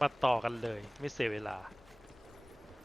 มาต่อกันเลยไม่เสียเวลา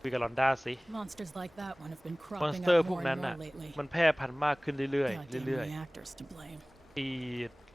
คุยกับลอนด้าสิ Monsters like that one have been มอน cropping สเตอร์ up พวก more นั้น and น่ะ more lately. มันแพร่พันธุ์มากขึ้นเรื่อย Goddamn ๆ เรื่อย reactors to blame. ๆอี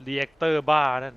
รีแอคเตอร์บ้านั่น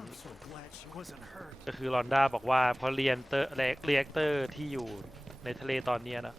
I'm so glad she wasn't hurt. ก็คือลอนด้าบอกว่าพอเรียนเตอร์รีแอคเตอร์ที่อยู่ในทะเลตอนเนี้ยนะ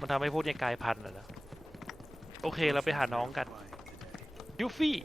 มันทำให้พวกเนี้ยกลายพันธุ์อะนะโอเคเราไปหาน้องกันยูฟี่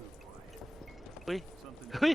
เฮ้ยเฮ้ย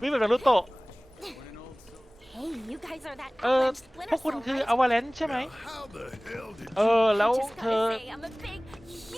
วิ่งแบบนารุโตะ Hey, you guys are that เออ avalanche พวก splinter คุณ cell, คือ right? อวาเลนใช่ไหม How the hell did เออ แล้ว Just เธ gotta อ say, I'm a big,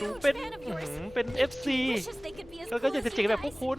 หนู huge เป็น fan of อื้อ yours. หือเป็น FC Wishes they could be as ก็ก็ cool อยาก as จะเจ๋ง you แบบพวก guys. คุณ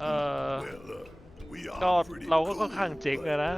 เออ Well, uh, we ก็ are pretty เราก็ค่อน cool, ข้างเจ๋ง but อะนะ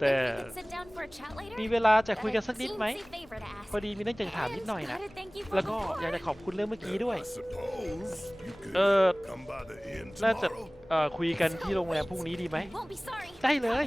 แต่ If we could sit down for a chat later, มีเวลาจะ got คุย a กันสักนิดไหม teensy favor to ask. พอดีมีเรื่องจะถามนิดหน่อย And นะ gotta thank you for แล้วก็ before. อยากจะขอบคุณเรื่องเมื่อกี้ด้วย I suppose you could เออ come by the inn น่าจะ tomorrow. เอ่อคุยกันที่โรงแรมพรุ่งนี้ดีไหม Won't be sorry. ได้เลย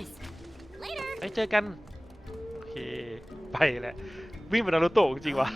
Later. ไปเจอกันโอเคไปแหละวิ่งเป็นนารุโตะจริงๆวะ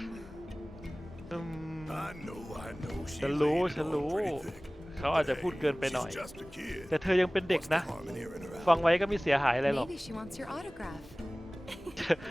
อืม I know, I know. She's ฉันรู้ laying it ฉัน on รู้ pretty thick. เขาอาจจะพูดเกินไป She's หน่อย just a kid. แต่เธอยังเป็นเด็ก What's the นะ harm in hearing her out? ฟังไว้ก็ไม่เสียหายอะไรหรอก Maybe she wants your autograph.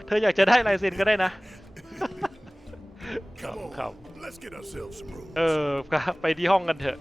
เธออยากจะได้ลายเซ็นก็ได้นะ Come on, ครับ let's get ourselves some room. เออครับไปที่ห้องกันเถอะ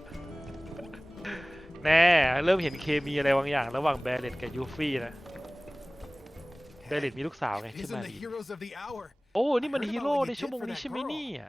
แน่เริ่มเห็นเคมีอะไรบางอย่าง ระหว่างแบร์เลตกับยูฟี่นะแบร์เลตมีลูกสาวไง It ชื่อ isn't มา the รี heroes of the hour. โอ้นี่มัน I heard ฮี about โร่ what you ใน did ชั่วโมง for นี้ that ใช่ไหม girl. เนี่ย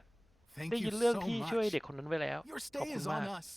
Thank ได้ยิ you นเรื่อง so ที่ช่วย much. เด็กคนนั้นไว้แล้ว Your ขอบ stay คุณ is มาก on us.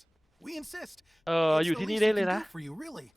We insist. เออ It's อยู่ the ที่นี่ least ได้ we เลย can นะ do for you, really.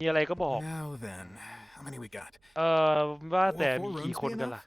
มีอะไรก็บอก Now then, how many we got? เออว่าแต่ Four มี rooms กี่ be คนกัน enough? ล่ะ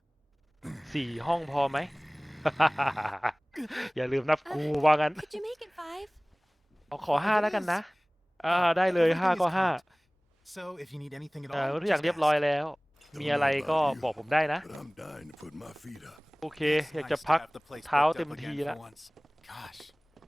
สี่ห้องพอไหม อย่าลืมนับกูว่างั้น Could you make it five? เอาขอห้าแล้วกันนะอ่าได้เลยห้า Everything ก็ is ห้า count. So if you need anything at เออ all, ทุกอย่าง just เรียบ ask. ร้อยแล้ว มี Don't อะไร know ก็ about you, บอกผมได้นะ but I'm dying to put my feet up. โอเค It's อยาก nice จะ to พัก have the place เท้า booked เต็ม up again ที for แล้ว once. Gosh,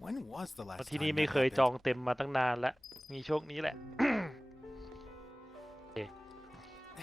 when was the last ที่ time นี่ that ไม่เคย happened? จองเต็มมาตั้งนานแล้ว มีช่วงนี้แหละ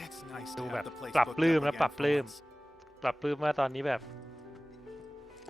It's nice ดู to แบบ have the place ปรับ booked ปลื้ม up นะ again ปรับ for ปลื้ม once. ปรับปลื้มว่าตอนนี้แบบ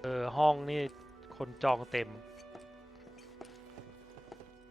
เออห้องนี่คนจองเต็ม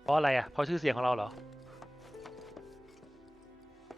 เพราะอะไรอะ เพราะชื่อเสียงของเราเหรอ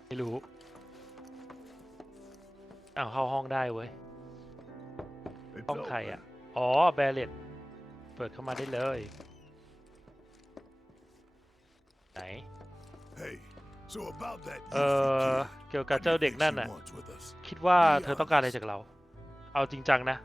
ไม่รู้อ้าวเข้าห้องได้เว้ย It's ห้องใคร open. อะ อ๋อ แบรเลต เปิดเข้ามาได้เลย ไหน Hey, so about that เอ Yuffie อ kid, เกี่ยวกับ what do เจ้า you เด็ก think นั่น she น่ะ wants with us? คิดว่าเธอต้องการอะไรจากเรา เอาจริงจังนะ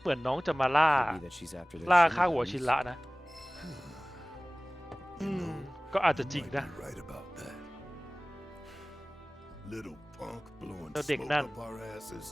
เหมือนน้องจะมาล่า Could be that she's after their ล่า shit ค่าหัว items. ชินละนะ You Hmm, know, ก็อาจจะ you จริง might นะ be right about that. Little punk blowing เจ้าเด็ก smoke นั่น up our asses.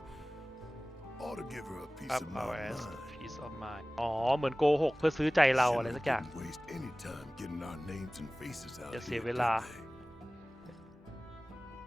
Ought to give her a piece up of our my ass mind. piece of mind อ๋อ เหมือนโกหกเพื่อซื้อใจเราอะไรสักอย่าง Shouldn't waste any time getting our names and faces out อย่าเสีย here, เวลา did they?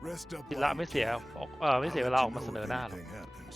Rest up ชิน while ละ you ไม่เสีย can. ออกเออไม่เสีย I'll เว let ลา you ออกมา know เสนอ if หน้าหรอก anything happens.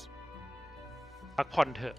พักผ่อนเถอะ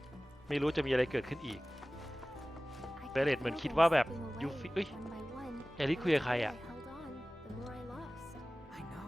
ไม่รู้จะมีอะไรเกิดขึ้นอีก I Bennett kept เหมือนคิด moving ว่าแบบ slipping away, ยูฟิเอ้ย one by one. แอลิคุยกับใคร The more อะ I held on, the more I lost. I know.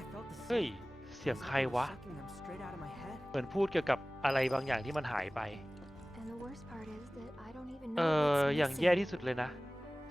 I felt the เฮ้ย same. เสียง It's ใคร like they were วะ sucking them straight out of my head. เหมือนพูดเกี่ยวกับอะไรบางอย่างที่มันหายไป And the worst part is that I don't even เอ know อ what's อย่าง missing. แย่ที่สุดเลยนะ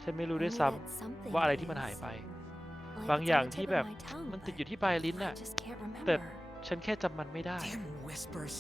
ฉันไม่รู้ I ด้วย know ซ้ that something ำว่าอะไรที่มันหายไป is. บาง Like อย่าง it's on the ที่ tip แบ of บ my tongue, มันติด but อยู่ที่ปลายลิ้น I น่ะ just can't แต่ remember. ฉันแค่จำมันไม่ได้ Damn whispers.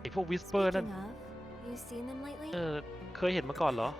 ไอพวกวิสเปอร์นั่น Speaking of, you seen them lately? เออ เคยเห็นมาก่อนเหรอ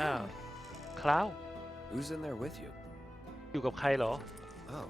อ้าว Cloud. คลาว Who's in there with you? อยู่กับใครเหรอ Oh,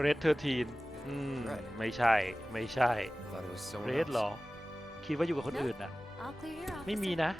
เรดเทอร์ทีนอืม Right. ไม่ใช่ ไม่ใช่ thought it was เร someone ดเหรอ else. คิดว่าอยู่กับคนอื่นน่ะ I'll clear your office. ไม่มีนะ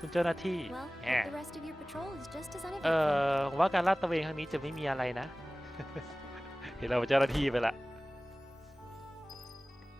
คุณเจ้าหน้าที่ Well, แห hope ม the rest of your patrol is just as เอ่ uneventful. อผมว่าการลาดตระเวนครั้งนี้จะไม่มีอะไรนะ เห็นเราเป็นเจ้าหน้าที่ไปละ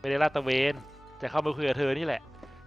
ไม่ได้ลาดตระเวนจะเข้ามาคุยกับเธอนี่แหละ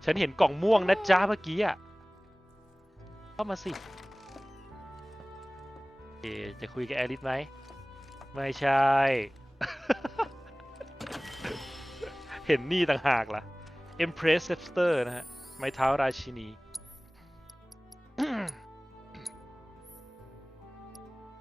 ฉันเห็นกล่องม่วงนะจ๊ะเมื่อกี้อะเข้ามาสิเอะจะคุยกับแอริสไหม ไม่ใช่ เห็นนี่ต่างหากล่ะ Empress s e p t e r นะฮะ ไม้เท้าราชินี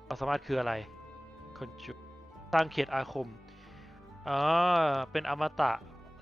ความสามารถคืออะไรคนจุสร้างเขตอาคมอ่าเป็นอมตะ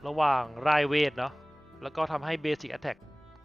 ระหว่างรายเวทเนาะ แล้วก็ทำให้เบสิ c แอ t แท k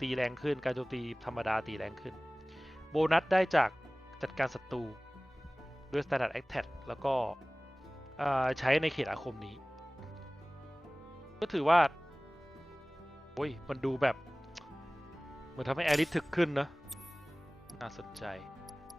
ตีแรงขึ้น การโจมตีธรรมดาตีแรงขึ้น โบนัสได้จากจัดการศัตรู ด้วย Standard Attack แล้วก็ใช้ในเขตอาคมนี้ ก็ถือว่าโอ้ยมันดูแบบ เหมือนทำให้แอริสถึกขึ้นนะน่าสนใจ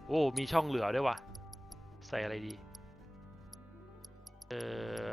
โอ้ มีช่องเหลือด้วยวะใส่อะไรดี เออ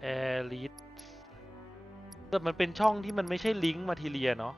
แอริสแต่มันเป็นช่องที่มันไม่ใช่ลิงก์มาทีเรียเนาะ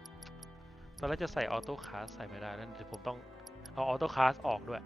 ตอนแรกจะใส่ออโต้ค s สใส่ไม่ได้นั่นเดี๋ยวผมต้องเอาออโต้ค s สออกด้วย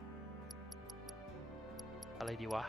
อะไรดีวะ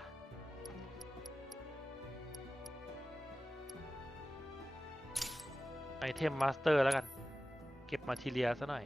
ไอเทมมาสเตอร์แล้วกัน เก็บมาทีเรียซะหน่อย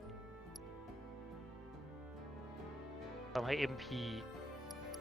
ทำให้ MP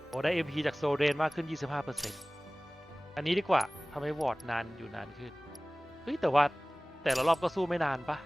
โอ้ได้ MP จากโซเรนมากขึ้น 25%อันนี้ดีกว่าทำให้วอร์ดนานอยู่นานขึ้น เฮ้ย แต่ว่าแต่ละรอบก็สู้ไม่นานปะ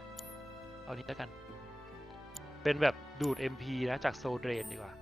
เอานี้แล้วกัน เป็นแบบดูด MP นะจากโซเดรนดีกว่า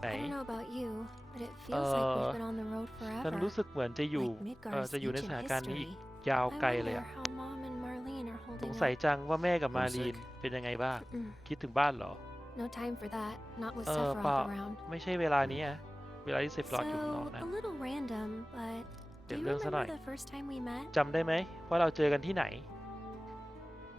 ไหน I don't know about you, but it feels like Uh, we've been on the road ฉัน forever. รู้สึกเหมือนจะอยู่ like เออ Midgar's จะอยู่ในส ancient ถานการณ์นี้อีก history. ยาว I ไกลเลย wonder อะ how Mom and Marlene are ส holding งสัย up. จังว่าแม่กับมา Homesick รีนเป็นยังไงบ้าง Mm, คิดถึงบ้านเหรอ no time for that. Not with เออ Sephiroth เปล่า around. ไม่ใช่เวลานี้อะเวลาที่เซฟรอดอยู่ข้างนอก So นะ a little random, but เดี๋ do ยว you เรื่องซะหน่อย remember the first time we met? จำได้ไหมว่าเราเจอกันที่ไหน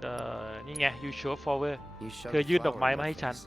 เออนี่ไง you show forward You shoved เธอยื่นด flower อกไม้ in มา my ให้ฉัน face.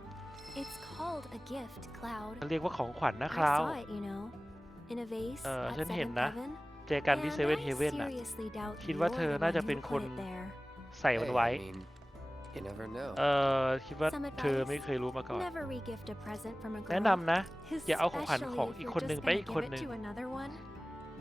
It's called a gift, Cloud. เขาเรียกว่าของขวัญนะ I คราว saw it, you know, in a vase เออ at ฉันเห็น Seventh นะ Heaven. เจอกันที่ And เซเว่น I เฮเว่นน่ะ seriously doubt คิดว่า you're เธอ the น่า one จะ who เป็นคน put it there. ใส่มัน Hey, ไว้ I mean, you never know. เออคิดว่า Some เธอ advice? ไม่เคยรู้มาก่อน Never re-gift a present from a แนะ girl. นำนะ อย่าเอาของขวัญ Especially ของ if อีก you're คนหนึ่ง just ไปอีก gonna คน give หนึ่ it ง to another one.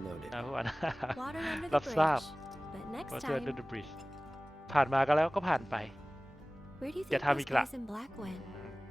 Noted. นะพวกอัน Water under รั the บทราบ bridge. But next Water time, under the bridge ผ่านมาก็แล้วก็ผ่านไป where do you อย่า think ทำ this อีกละ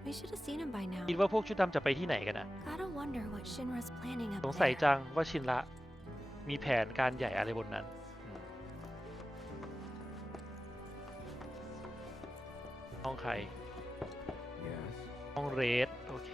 guys in black went? We should have seen him by now. คิดว่าพวกชุดดำจะไปที่ไหนกันอะ Gotta wonder what Shinra's planning up สงสัย there. จังว่าชินละมีแผนการใหญ่อะไรบนนั้นอืมห้องใคร Yes. ห้องเรดโอเค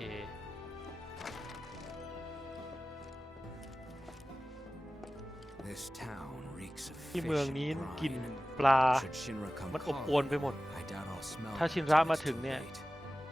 This town reeks of ที่ fish เมือง and นี้กลิ่น brine. ปลา Should Shinra come มันอบ calling, อวนไปหมด I doubt I'll smell ถ้า them ชินระ till มา it's ถึง too เนี่ย late.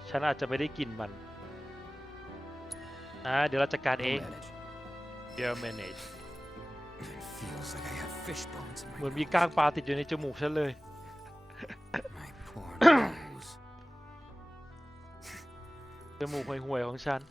ฉันอาจจะไม่ได้กินมันอ่าเดี๋ยวเราจัดการเอ I'll ง manage. เดี๋ยว manage It feels like I have fish bones in เหมือน my มี nose. ก้างปลาติดอยู่ในจมูกฉันเลย My poor nose. จมูกห่วยๆของฉัน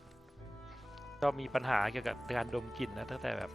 ก็มีปัญหาเกี่ยวกับการดมกลิ่นนะตั้งแต่แบบ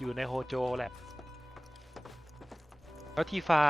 อยู่ในโฮโจแหละแล้วทีฟา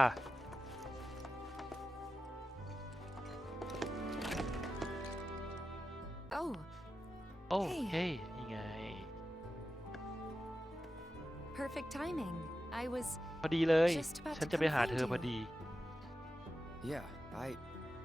โอ้เฮ้ยเฮ้ยนี่ไง perfect timing. I was พอดีเลย Just about to ฉันจะไปหา come เธ find อ you. พอดี Yeah, I.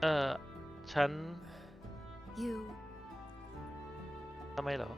เออฉัน you. ทำไมเหรอ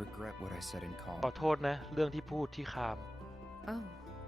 regret what I said in ขอ call. โทษนะ เรื่องที่พูดที่คาม Oh,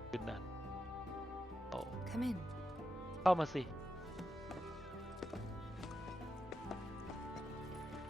คืนนั้นโอ้ come in. เข้ามาสิ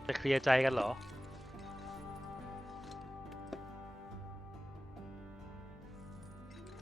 จะเคลียร์ใจกันเหรอ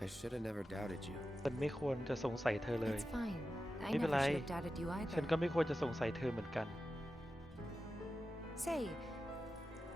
I should have never doubted you. ฉันไม่ควรจะสงสัยเธอเลย It's fine. I Maybe never like- should have doubted you ฉัน either. ก็ไม่ควรจะสงสัยเธอเหมือนกัน Say,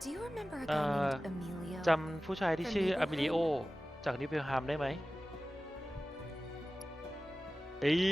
do you remember a เอ่ guy อ named Emilio? จำผู้ชายที่ชื่อ From อ m มิลิโอ Neighborhood? จากนิเวลฮามได้ไหมเอ้ย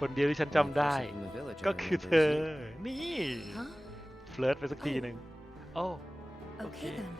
คนเดียวที่ฉัน Only จำได้ person from the village I ก็คือ remember เธ is อ you. นี่ Huh? เฟลิร์ตไปสักทีหนึ่งโอ้ Okay Okay. then.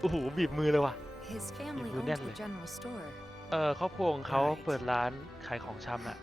โอ้โหบีบมือเลยว่ะ His family Ibu owned Nat the เลย general store. เออครอบครัวของเขา Right. เปิดร้านขายของชำอะ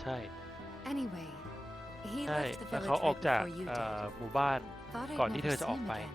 ใช่ Anyway, he ใช่ left the แล้ว village เขาออก right จาก before you เอ่อ did. หมู่บ้าน Thought I'd ก่อนที่ never เธอจะ see ออก him ไป again.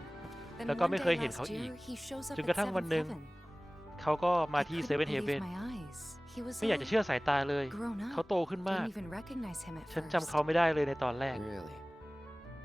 Then แล้วก็ one ไม่ day เคยเห็น last เขาอีก year, he shows up จน at กระทั่งวัน Seventh หนึ่ง Heaven. เขาก็มา I ที่ couldn't เซเว่นเฮ believe เว่น my eyes. He was ไม่อยาก so จะเชื่อสายตาเลย grown เขา up. โตขึ้นมาก Didn't even recognize him at ฉัน first. จำเขาไม่ได้เลยในตอนแรก Really?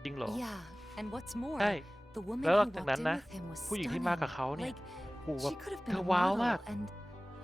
จริงเหรอ Yeah, and what's more, ใช่ the woman แล้ว who หลังจาก walked นั้น in นะ with him was ผู้หญิงที่มากับเขา stunning. เนี่ย Like, โอ้โหแบบ she could have เธ been อ a ว้าว model, มาก and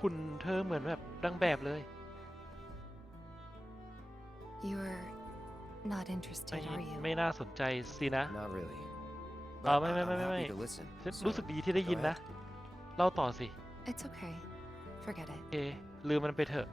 หุ่นเธอเหมือนแบบดังแบบเลย you're not interested, ไม่ are you? ไม่น่าสนใจสินะ Not really. Uh, But wait, I- wait, I'm wait, happy wait. to listen. ฉัน so รู้สึกดีที่ได้ go ยินนะ ahead. เล่าต่อสิ It's okay. Forget it. เอลืมมันไปเถอะ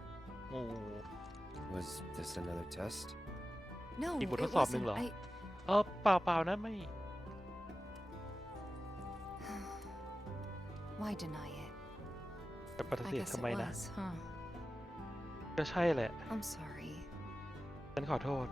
โอ้ Was this another test? No, อีกบทท it ดสอบหนึ่ง wasn't. เหรอ I... เออเปล่าเปล่านะไม่ Why deny it? จะปฏิ I เสธ guess ทำ it ไมนะ was, huh? ก็ใช่แหละ I'm sorry. ฉันขอโทษ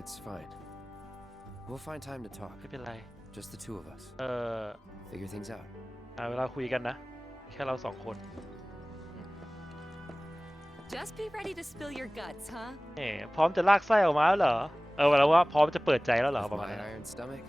It's fine. We'll find time to talk. ไม่เป็นไร Just the two of us. เออ Figure things out. หาเวลาคุยกันนะ แค่เราสองคน Just be ready to spill your guts, huh? เอ๋พร้อมจะลากไส้ออกมาแล้วเหรอ เออแล้วว่าพร้อมจะเปิดใจแล้วเหรอ With ประมาณ my นั้น iron stomach?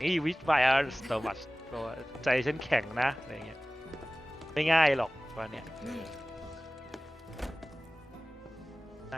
นี่วิชไ i อ r ร์สโตมัชใจฉันแข็งนะอะไรเงี้ยไม่ง่ายหรอกวันเนี้ยไหน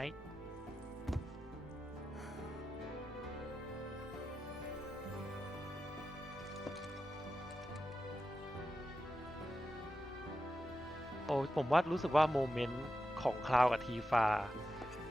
โอ้ผมว่ารู้สึกว่าโมเมนต์ของคลาวกับทีฟา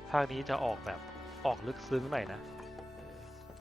ภาคนี้จะออกแบบ ออกลึกซึ้งหน่อยนะ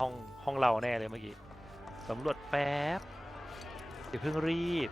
ห้องห้องเราแน่เลยเมื่อกี้สำรวจแป๊บอย่าเพิ่งรีบ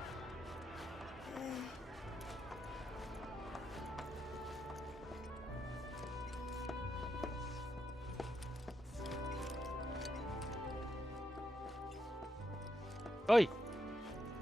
เฮ้ย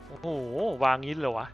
โอ้โห วางงี้เลยวะ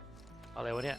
อะไรวะเนี่ย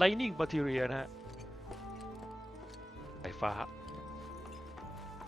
Lightning Material นะฮะไฟฟ้า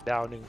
ดาวหนึ่ง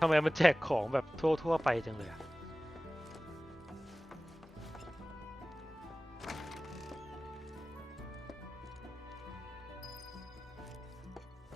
ทำไมมันแจกของแบบทั่ว ๆ ไปจังเลยอะ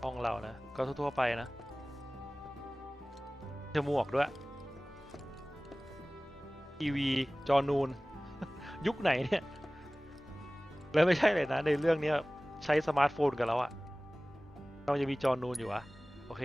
ห้องเรานะ ก็ทั่ว ๆ ไปนะจมูกด้วยทีวี จอนูน ยุคไหนเนี่ย แล้วไม่ใช่เลยนะ ในเรื่องนี้ใช้สมาร์ทโฟนกันแล้วอะเราจะมีจอนูนอยู่อะ โอเค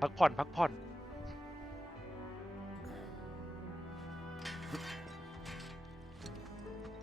พักผ่อนพักผ่อน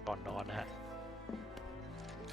ก่อนนอนนะฮะ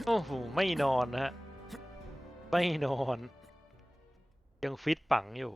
โอ้โห ไม่นอนนะฮะ ไม่นอน ยังฟิตปังอยู่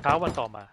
เช้าวันต่อมา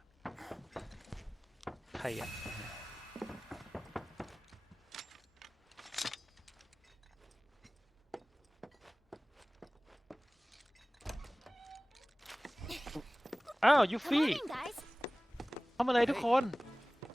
ใครอะ อ้าวยู Come ฟี่ on in, guys. ทำอะไรทุกคน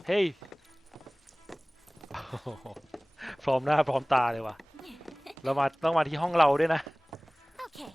เฮ้ยพร้อมหน้าพร้อมตาเลยว่ะ เรามาต้องมาที่ห้องเราด้วยนะ Okay.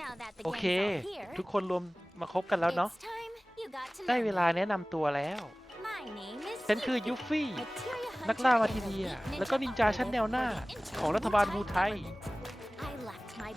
Now that the โอเค gang's all here, ทุกคนรวมมาคบกันแล้วเนาะ it's time you got to ได้ know เว me. ลาแนะนำตัวแล้ว My name is ฉันคือยู Yuffie, ฟี่ materia นักล่า hunter มา and ทีเดีย elite แล้วก็ ninja นินจาชั้นแนวหน้า operative for the ของรัฐบาล Inter บูไทย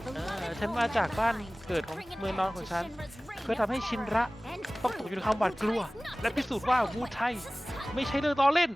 เอ beloved อฉัน home มาจาก land บ้าน behind, เกิดของ bring an เมืองนอน end ของ to ฉัน Shinra's reign เพื่อทำให้ of ชิน terror ระ and ต้องตกอยู่ใน prove ความหวาดกลัว Wu Tai is not และ to พิ be สูจน์ว่า trifled วูไทย with. Society ไม่ใช่เรื่องล้อเล่น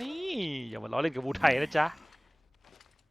นี่อย่ามาล้อเล่นกับวูไทยนะจ๊ะ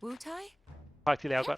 Wu Tai? ภาคที่แล้วก็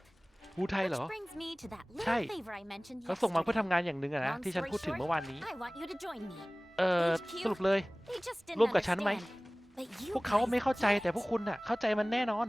วูไทยเหรอ Which brings me to that ใช่ little favor I mentioned เขาส่งมาเพื่อ yesterday. ทำงานอย่างหนึ่งอะนะ Long ที่ฉัน story พูดถึง short, เมื่อวานนี้ I want you to join me. เออ HQ สรุปเลย They just didn't ร่วมกับฉันไหม understand. But you พวกเขา guys ไม่เข้าใจ get แต่พวกคุณน่ะเข้าใจมันแน่นอน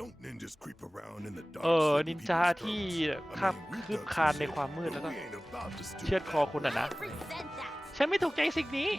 Don't ninjas creep around in the dark? เออ slipping นินจา people's ที่ throats? I ข้าม mean, we คืบ done คาน some ใน shit, ความมืด but แล้วก็ we ain't about to stoop เชือดคอคุณ I อะนะ resent that. ฉันไม่ถูกใจสิ่งนี้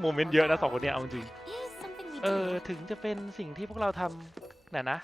โมเมนต์เยอะนะสองคนเนี้ยเอาจริง Is something we เอ do. อถึงจะเป็นสิ่งที่พวกเราทำน่ะนะ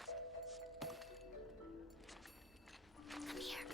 Come here.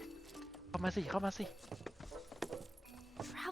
เข้ามาสิเข้ามาสิ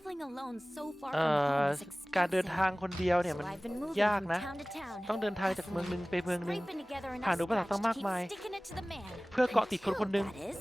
เอ่ from อ home is การเดิน expensive. ทางคนเดียวเนี่ย So มัน I've been moving ยาก from นะ town to town, ต้องเดินทางจากเมืองหนึ่งไปเมืองหนึ่ง scraping together enough ผ่านอุปสรรคตั้ง scratch to มาก keep มาย sticking it to the man. เพื่อเกาะติดคนคนหนึ่ง Until, that is,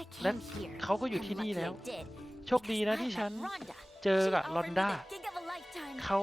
I และ came here. เขาก็อยู่ที่ And นี่ lucky แล้ว I did, โชคดีนะ because I ที่ฉัน met Rhonda. เจอ She กับลอน offered me ด้า the gig of a lifetime, เขา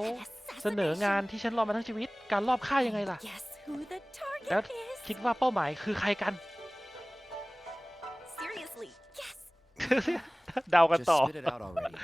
an เสนองาน assassination. ที่ฉันรอมาทั้งชีวิต การลอบฆ่ายังไงล่ะ Guess who the แล้ว target is? คิดว่าเป้าหมายคือใครกัน Seriously, guess. เดากัน Just ต่อ spit it out already.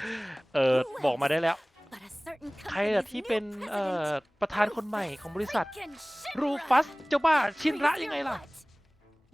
เออบอกมาได้แล้ว But a certain ใครอะ company's ที่ new เป็นเอ่อ president, ประธานคนใหม่ของบริษัท freaking รู Shinra. ฟัสเจ้าบ้าชินระ Freeze ยังไง your ล่ะ what?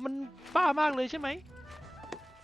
มันบ้ามากเลยใช่ไหม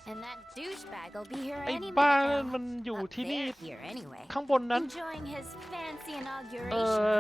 And that douchebag will be here ไอ้ any บ้า minute นั่น now. มันอยู่ Up ที่นี่ there here anyway. ข้างบนนั้น Enjoying his fancy เอ inauguration อ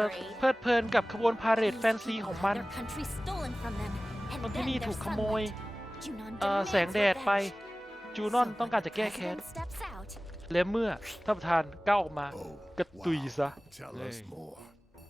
parade. เพลิดเพลินกับขบวนพาเหรด These แฟนซี people ของ had มัน their country stolen from them, and คนที่ then นี่ their ถูกขโมย sunlight. Junon เอ่อ demands แสงแดดไป revenge. จูนอน So ต้อง when การจะ the แก้แค้น president steps out, และเมื่อท่านประธานก้าวออกมา Oh, กระตุย wow. ซะ Tell us more.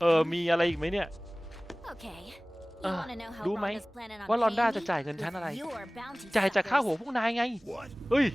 เออมีอะไรอีกไหมเนี่ย okay, เอ You อ wanna know how รู้ไหม Rhonda's planning on ว่าลอนด้า paying จะ me? จ่ายเงินฉัน With อะไร your bounty จ่ายจากค่า suckers. หัวพวกนายไง What? เฮ้ย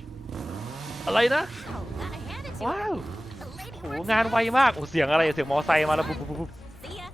อะไรนะ Oh, gotta hand it to ว้าว her. The lady โห works งาน hard. ไวมากโอ้เสียงอะไรเสียงมอไซค์มาแล้วปุ๊บปุ๊บปุ๊บ See ya.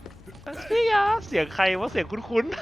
เสียเสียงใครวะเสียงคุ้นๆ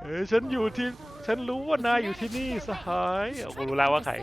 เอ้ยฉันอยู่ที่ ฉันรู้ว่านายอยู่ที่นี่สหายโอ้โหรู้แล้วว่าใคร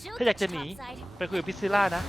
She'll ถ้าอยาก get จะหนี topside. ไปคุยกับพิซซิล่านะ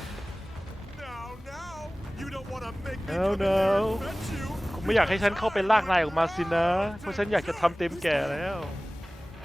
Now, now, you don't want to make me No, come in no. there and fetch you. ผมไม่อยากให้ฉันเข้าไปลากนายออกมาสินะ เพราะฉันอยากจะทำเต็มแก่แล้ว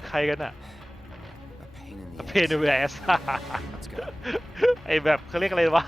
ใครกันอะ A pain in the เพนเวส Let's go. ไอแบบเขาเรียกอะไรวะ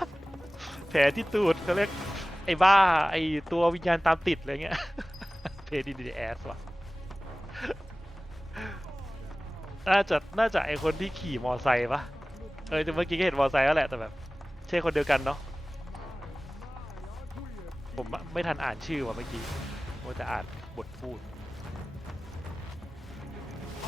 แผลที่ตูดเขาเรียกไอ้บ้า ไอตัววิญญาณตามติดอะไรเงี้ย เพนดีดีแอสว่ะ น่าจะน่าจะไอคนที่ขี่มอไซค์ปะเออแต่เมื่อกี้ก็เห็นมอไซค์แล้วแหละแต่แบบใช่คนเดียวกันเนาะผมอะไม่ทันอ่านชื่อว่ะเมื่อกี้ว่าจะอ่านบทพูด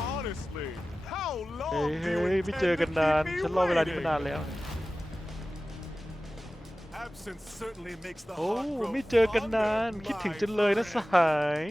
Honestly, how เฮ้ย long do you เฮ้ยไม่เจอ intend กัน to นาน keep me ฉันรอเวลานี้มา waiting? นานแล้ว Absence certainly makes the โอ้ heart grow ไม่เจอกันนาน fonder, คิดถึง my จังเลยนะ friend. สหาย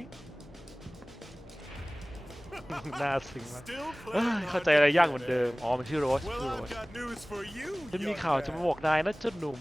น่าซึ้งมาก Still เอ้ย playing เข้า hard ใจ to อะไรยาก get เหมือน there. เดิม อ๋อ มันชื่อโรสชื่อ Well, โร I've ส got news for you, ฉันมี young ข่าวจะมา man. บอกนายนะเจ้าหนุ่ม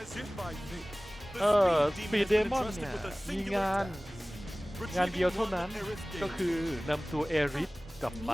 As if by fate, the เออส Speed ปีด Demon เด has มอน been เนี่ย entrusted with a มี singular งาน task. งานเดียวเท่า Retrieving นั้น one Aerith ก็ Gate. คือนำตัวเอริสกลับไป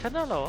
ฉันน่ะเหรอ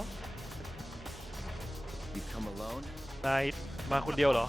You come alone? นายมาคนเดียวเหรอ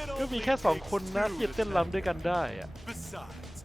It ก็มี only แค่สอง takes คนนะ two ที่จะเต้น to รำด้วยกันได้อะ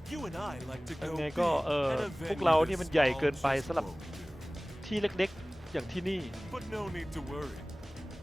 Besides, you and I like to ยัง go ไง big ก็เออ at a พวก venue เรา this นี่มันใหญ่เกิน small ไป just สำหรับ won't do. ที่เล็กๆ อย่างที่นี่ But no need to worry.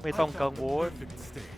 ไม่ I ต้องกัง found ว the ล perfect stage.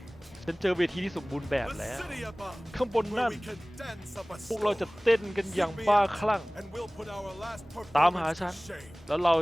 ฉันเจอเวทีที่สมบูรณ์แบบ The แล้ว city above, ข้างบน where นั่น we can dance up a พวกเราจะ slope. เต้นกันอย่าง Seek me บ้า out, คลั่ง and we'll put our last ตามหา performance ฉัน to shame. แล้วเรา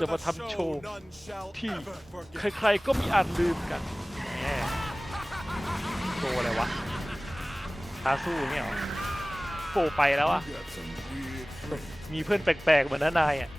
จะ With มา a ทำโช show ว์ none shall ที่ ever forget. ใครๆก็มีอันลืมกันแหมโชว์อะไรวะตาสู้เนี่ยเหรอโปไปแล้วอะ You got some weird friends. มีเพื่อนแปลกๆเหมือนน้านายอะ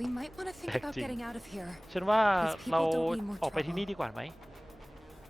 We might want to think about Acting. getting out of here. ฉันว่า These people เรา don't need more ออกไปที่นี่ trouble. ดีกว่าไหม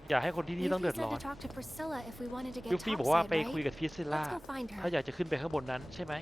อย่าให้คนที่นี่ต้องเดือด Yuffie ร้อ said น to talk to Priscilla if we wanted to get ยูฟี่บอกว่า topside, ไปคุย right? กับพิซซิล่า Let's go find ถ้า her. อยากจะขึ้นไปข้างบนนั้นใช่ไหม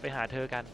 ไปหาเธอกัน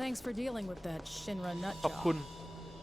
Thanks for dealing with that Shinra nut ขอบ job. คุณ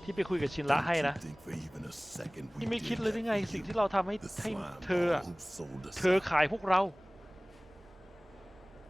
ที่ไปคุยกับชินละ Don't ให้ you นะ think for even a second we นี่ไม่ did คิดเลยได้ that ไง for สิ่ง you? ที่เราทำให้ The ให้ slime เธอ ball อะ who sold us เธอ out. ขายพวกเรา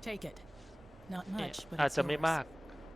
Take it. Not เนี่ย much, but อาจ it's จะไม่ yours. มาก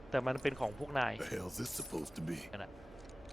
แต่มันเป็นของพวกนาย The hell's this supposed to be?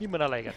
นี่มันอะไรกัน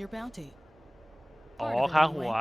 Your bounty. อ๋อ Part of it ค่า anyway. หัว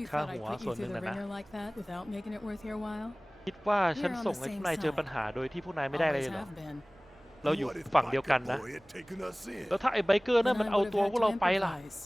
You Khá thought I'd hủa, put you ส่วน through หนึ่ the งนะ ringer like that without making it worth your while? คิดว่าฉัน We're on ส่ง the ให้พว same กนายเจอ side. ปัญหาโดยที่พวกนายไม่ได้อะไร Always เลยเหรอ have been. เราอยู่ What if ฝั่งเดียวกัน Baka นะ Boy had taken us in? แล้วถ้าไอ้ไบเกอร์นั่น Then มัน I เอา would have ตัว had พวก to เราไปล่ะ improvise,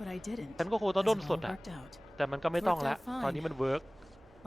But I didn't. ฉันก็คงต้อง as ด้น it ส all ดอะ worked out. แต่มันก็ไม่ต้องละ Worked out fine. ตอนนี้มันเวิร์ก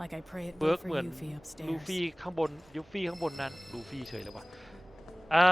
Like I pray it เวิร์ would ก for เหมือน Yuffie ลู upstairs. ฟี่ข้างบนยูฟี่ข้างบนนั้นลูฟี่เฉยเลยวะอ่า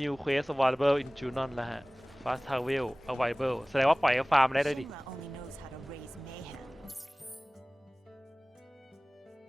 new quest available in Junon แล้วฮะ fast travel available แสดงว่าปล่อยให้ฟาร์มได้ด้วยดิ Shinra only knows how to raise mayhem.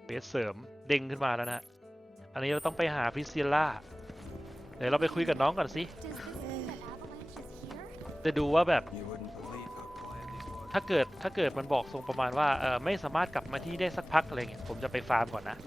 เบสเสริมเด้งขึ้นมาแล้วนะฮะอันนี้เราต้องไปหาพริซิล่า เดี๋ยวเราไปคุยกับน้องก่อนสิ Does this mean that Avalanche is here? จะดูว่าแบบ You wouldn't ถ้าเกิดถ้าเกิดมันบอกทรงประมาณว่าเออไม่สามารถกลับมาที่ได้สักพักอะไรเงี้ยผมจะไปฟาร์มก่อนนะ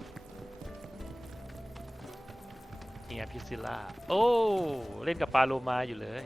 นี่ไงพิซซิล่าโอ้เล่นกับปลาโลมาอยู่เลย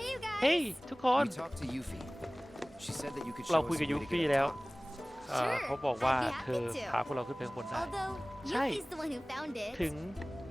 Hey, you guys. เฮ้ยทุกคน We talked to Yuffie. She said that you could เรา show คุย us กับ a ยู way to ฟี่ get แล้ว up top. เอ่อ Sure, เขาบอกว่า I'd be happy เธอ to. พาพวกเราขึ้นไปข้างบนได้ Although Chai. Yuffie's the one who found it. ถึง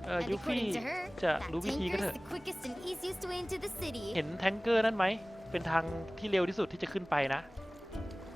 เอ่อ And ยูฟี่ according to her, จะ that รู้วิธีก็ tanker เถ is อะ the quickest and easiest way into the city. เห็นแทงเกอร์นั่นไหม เป็นทางที่เร็วที่สุดที่จะขึ้นไปนะ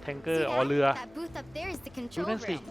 แทงเกอ See ร์อ๋อ that? เรือ That booth up there is the ดู control นั่นสิ room.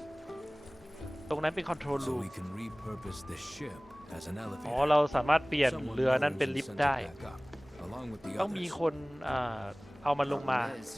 ตรงนั้นเป็นคอนโทรล So รูม we can repurpose the ship as an อ๋อ elevator. เราสามารถเปลี่ยน Someone เรือนั้น knows เป็น who ลิฟต์ sent ได้ it back up, along with the ต้องมี others. คนอ่าเอามันลงมา Problem is,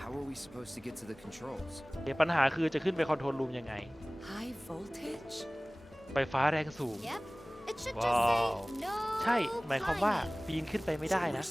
how are we supposed to get to the controls? เดี๋ยวปัญหาคือจะขึ้นไปคอนโทรลรูมยังไง High voltage? ไฟฟ้าแรงสูง Yep. It should Wow. just say no ใช่ หมายความว่า climbing. ปีนขึ้นไปไม่ได้ So นะ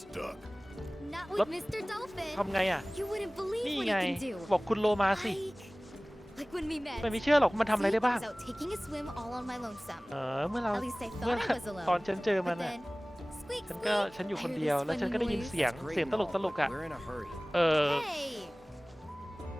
we're stuck. Not Look. with Mr. Dolphin. ทำไงอะ You wouldn't believe นี่ what ไง he can do. บอกคุณโลมาสิ Like, like when we met. ไม่มีเชื่อหรอกว่ามันทำอะไรได้ See, I บ้าง was out taking a swim all on my lonesome. เออเมื่อเรา At least I เมื่อ thought I was alone. ตอนฉันเจอมัน But อะ then, squeak, ฉันก็ squeak, ฉันอยู่ I คน heard เดียว this แล้วฉันก็ได้ funny ยิน noise. เสียง Great เสียง and ตล all, กตลก but อะ We're in a hurry. เออ Hey,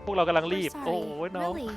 พวกเรากำลังรี we're บโอ้ sorry. ยน้อง Really.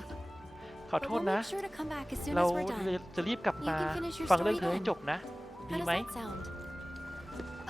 ขอ But โท we'll ษนะ make sure to come back as soon เรา as we're done. จะรีบกลับ You มา can finish your ฟังเรื่อง story เธอให้ then. จบนะ How ดี does ไหม that sound?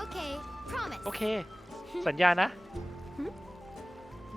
Okay, promise. โอเค สัญญานะ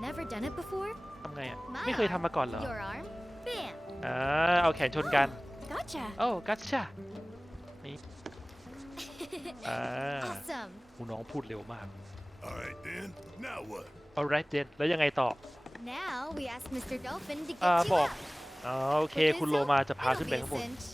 Never done it before? ทำไงอะ My ไม่เคยทำมาก่อนเหรอ Your arm. Bam. อ่าเอาแขนชนกัน Gotcha. โอ้กัชชานี่อ่า Awesome. หูน้องพูดเร็วมาก All right then. Now what? alright then แล้วยังไงต่อ Now we ask Mr. Dolphin to get อ่า you บอก up. อ๋อโอเค With คุณ his โล help, มาจะพา it'll ขึ้นไป be a ข้างบน cinch.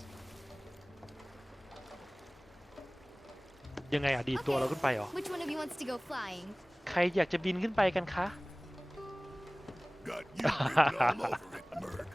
ยังไงอะดีดตัวเราขึ้นไปเหรอ Which one of you wants to go flying? ใครอยากจะบินขึ้นไปกันคะ Got you written all over it, Merc.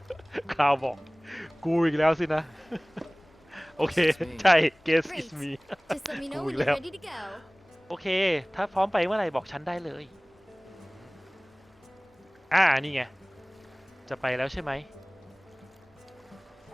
คราวบอก กูอีกแล้วสินะ โอเค Guess it's me. ใช่ guess is Great. me Just let me know Ui, when you're leo. ready to go. โอเค ถ้าพร้อมไปเมื่อไหร่บอกฉันได้เลย อ่า นี่ไง จะไปแล้วใช่ไหม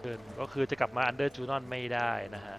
เดินก็คือจะกลับมาอันเดอร์จูนอนไม่ได้นะฮะ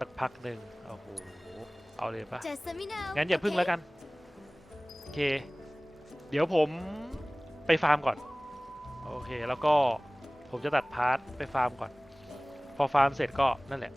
สักพักหนึ่งโอ้โหเอาเลยปะ Just let me know. งั้นอย่าพึ่ง okay? แล้วกันโอเค เดี๋ยวผมไปฟาร์มก่อนโอเคแล้วก็ผมจะตัดพาร์ทไปฟาร์มก่อน พอฟาร์มเสร็จก็นั่นแหละ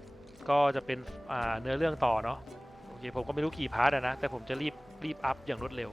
ก็จะเป็นอ่าเนื้อเรื่องต่อเนาะโอเคผมก็ไม่รู้กี่พาร์ทอะนะแต่ผมจะรีบรีบอัพอย่างรวดเร็ว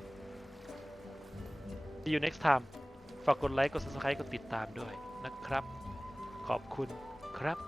See you next time ฝากกดไลค์กด subscribe กดติดตามด้วยนะครับ ขอบคุณครับ